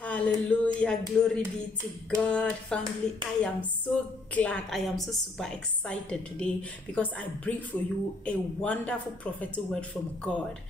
Hallelujah. Glory be to God. Family, I am so glad. I am so super excited today because I bring for you a wonderful prophetic word from God.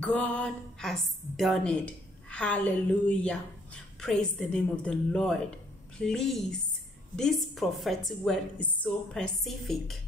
God has done it. Hallelujah. Praise the name of the Lord. Please, this prophetic word is so specific.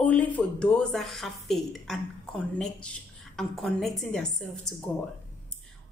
Only for those that have faith and connect and connecting themselves to God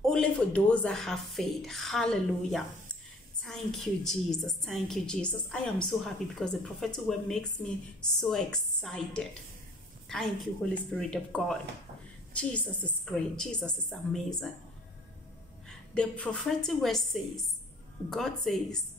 only for those that have faith. Hallelujah. Thank you, Jesus. Thank you, Jesus. I am so happy because the prophetic word makes me so excited. Thank you, Holy Spirit of God. Jesus is great. Jesus is amazing. The prophetic word says, God says,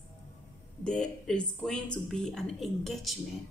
there is going to be an engagement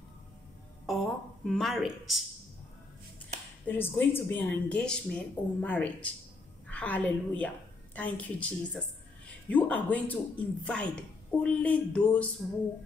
or marriage. There is going to be an engagement or marriage. Hallelujah. Thank you, Jesus. You are going to invite only those who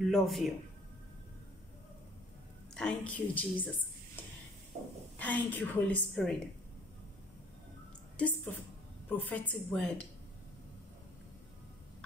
love you. Thank you, Jesus. Thank you, Holy Spirit. This prophetic word,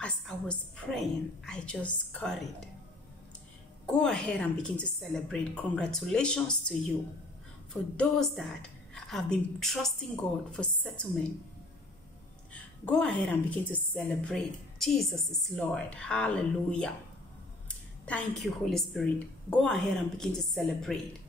as I was praying, I just got it. Go ahead and begin to celebrate. Congratulations to you. For those that have been trusting God for settlement, go ahead and begin to celebrate. Jesus is Lord. Hallelujah. Thank you, Holy Spirit. Go ahead and begin to celebrate.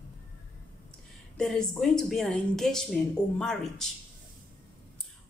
There is going to be an engagement or marriage.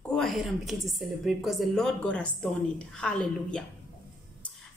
Go ahead and begin to celebrate because the Lord God has done it. Hallelujah.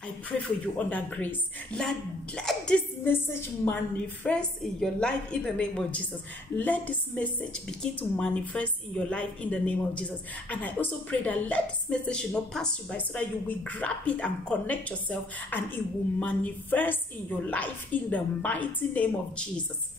I pray for you under grace. Let, let this message manifest in your life in the name of Jesus. Let this message begin to manifest in your life in the name of Jesus. And I also pray that let this message should not pass you by so that you will grab it and connect yourself and it will manifest in your life in the mighty name of Jesus.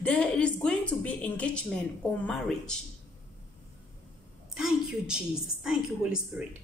There is going to be engagement or marriage. Thank you, Jesus. Thank you, Holy Spirit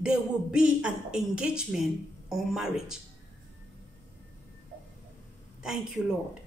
there will be an engagement or marriage. Thank you, Lord.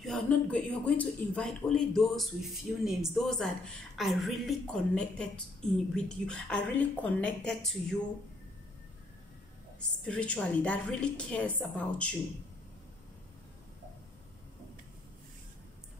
You are not going. You are going to invite only those with few names, those that are really connected in, with you, are really connected to you spiritually, that really cares about you.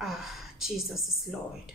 Ah, Jesus is Lord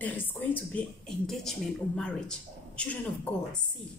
there is going to be engagement or marriage. Children of God, see,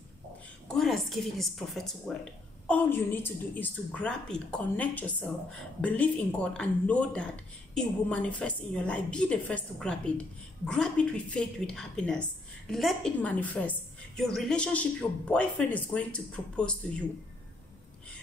God has given His prophetic word. All you need to do is to grab it, connect yourself, believe in God, and know that it will manifest in your life. Be the first to grab it. Grab it with faith, with happiness. Let it manifest. Your relationship, your boyfriend is going to propose to you.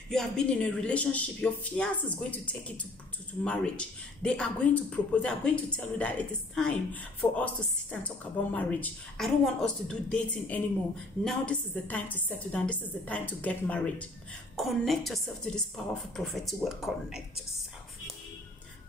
You have been in a relationship, your fiance is going to take it to, to, to, marriage. They are going to propose, they are going to tell you that it is time for us to sit and talk about marriage. I don't want us to do dating anymore. Now, this is the time to settle down, this is the time to get married. Connect yourself to this powerful prophetic word. Connect yourself.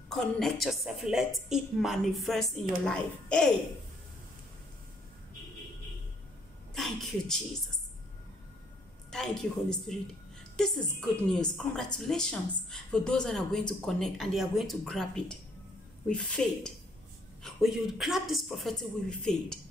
Connect yourself. Let it manifest in your life. Hey. Thank you, Jesus. Thank you, Holy Spirit. This is good news. Congratulations for those that are going to connect and they are going to grab it We faith. When you grab this prophetic we faith,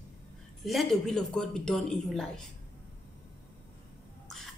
let the will of God be done in your life.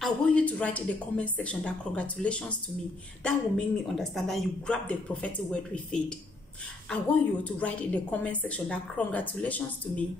I want you to write in the comment section that congratulations to me. That will make me understand that you grab the prophetic word with faith. I want you to write in the comment section that congratulations to me.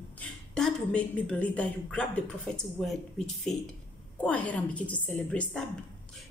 That will make me believe that you grab the prophetic word with faith. Go ahead and begin to celebrate. Start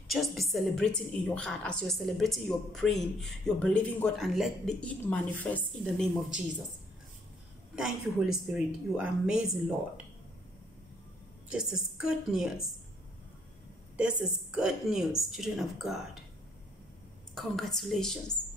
just be celebrating in your heart as you're celebrating, you're praying, you're believing God, and let the it manifest in the name of Jesus. Thank you, Holy Spirit. You are amazing, Lord. This is good news. This is good news, children of God. Congratulations.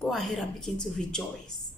Go ahead and begin to rejoice.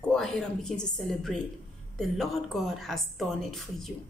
Go ahead and begin to celebrate. The Lord God has done it for you.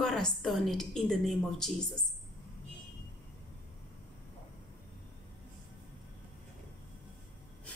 God has done it in the name of Jesus.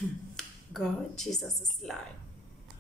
Hmm. God, Jesus is life.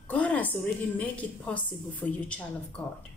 God has already made it possible for you, child of God.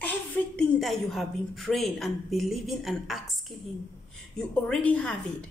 Everything that you have been praying and believing and asking Him, you already have it.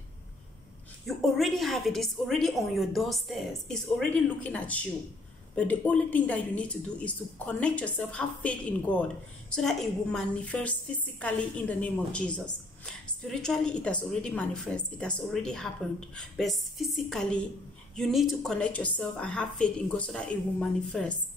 You already have it, it's already on your doorstairs, it's already looking at you. But the only thing that you need to do is to connect yourself, have faith in God, so that it will manifest physically in the name of Jesus. Spiritually, it has already manifested, it has already happened. But physically, you need to connect yourself and have faith in God so that it will manifest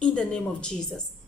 in the name of Jesus.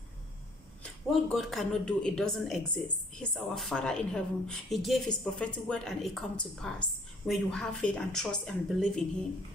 What God cannot do, it doesn't exist. He's our Father in heaven. He gave His prophetic word and it come to pass when you have faith and trust and believe in Him.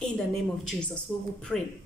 In the name of Jesus, we will pray.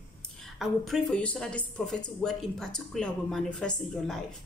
I will pray for you so that this prophetic word in particular will manifest in your life.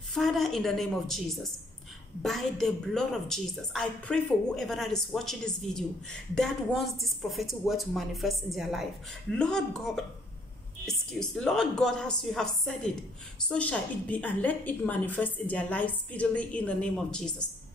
Father, in the name of Jesus, by the blood of Jesus, I pray for whoever that is watching this video that wants this prophetic word to manifest in their life. Lord God, excuse, Lord God, as you have said it, so shall it be, and let it manifest in their life speedily in the name of Jesus.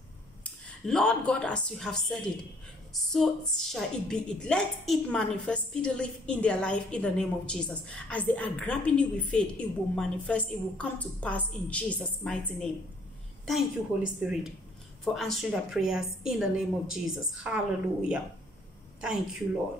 Lord God, as you have said it, so shall it be it. Let it manifest speedily in their life in the name of Jesus. As they are grabbing it with faith, it will manifest, it will come to pass in Jesus' mighty name. Thank you, Holy Spirit, for answering our prayers in the name of Jesus. Hallelujah. Thank you, Lord.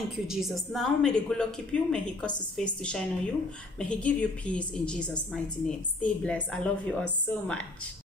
Thank you, Jesus. Now may the good Lord keep you. May He cause His face to shine on you. May He give you peace in Jesus' mighty name. Stay blessed. I love you all so much.